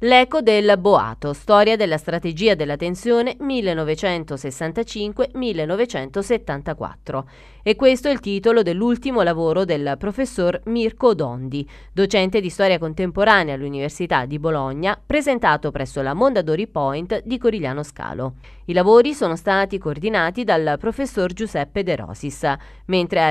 L'eco del boato, storia della strategia della tensione 1965-1974. E questo è il titolo dell'ultimo lavoro del professor Mirko Dondi, docente di storia contemporanea all'Università di Bologna, presentato presso la Mondadori Point di Corigliano Scalo. I lavori sono stati coordinati dal professor Giuseppe De Rosis, mentre a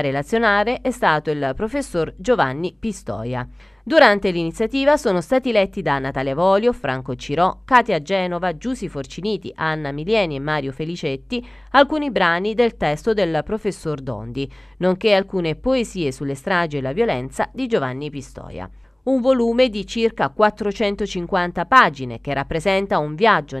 relazionare è stato il professor Giovanni Pistoia. Durante l'iniziativa sono stati letti da Natalia Volio, Franco Cirò, Katia Genova, Giussi Forciniti, Anna Milieni e Mario Felicetti alcuni brani del testo del professor Dondi, nonché alcune poesie sulle stragi e la violenza di Giovanni Pistoia un volume di circa 450 pagine che rappresenta un viaggio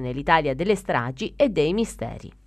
nell'Italia delle stragi e dei misteri.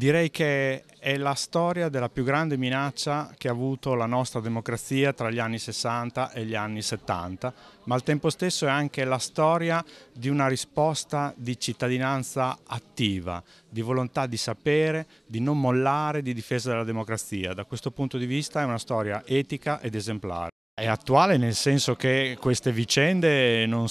Direi che è la storia della più grande minaccia che ha avuto la nostra democrazia tra gli anni 60 e gli anni 70, ma al tempo stesso è anche la storia di una risposta di cittadinanza attiva, di volontà di sapere, di non mollare, di difesa della democrazia. Da questo punto di vista è una storia etica ed esemplare. È attuale nel senso che queste vicende non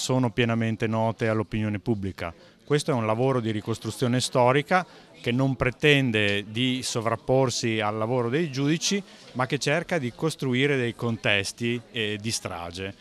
sono pienamente note all'opinione pubblica. Questo è un lavoro di ricostruzione storica che non pretende di sovrapporsi al lavoro dei giudici, ma che cerca di costruire dei contesti eh, di strage.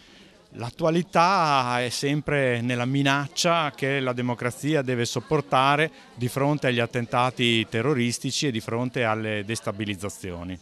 L'attualità è sempre nella minaccia che la democrazia deve sopportare di fronte agli attentati terroristici e di fronte alle destabilizzazioni.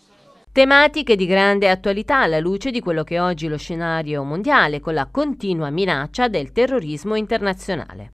Tematiche di grande attualità alla luce di quello che è oggi lo scenario mondiale con la continua minaccia del terrorismo internazionale.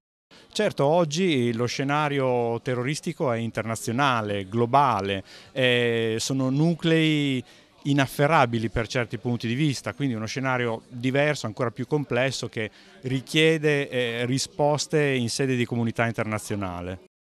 Certo, oggi lo scenario terroristico è internazionale, globale, eh, sono nuclei inafferrabili per certi punti di vista, quindi uno scenario diverso, ancora più complesso che richiede eh, risposte in sede di comunità internazionale.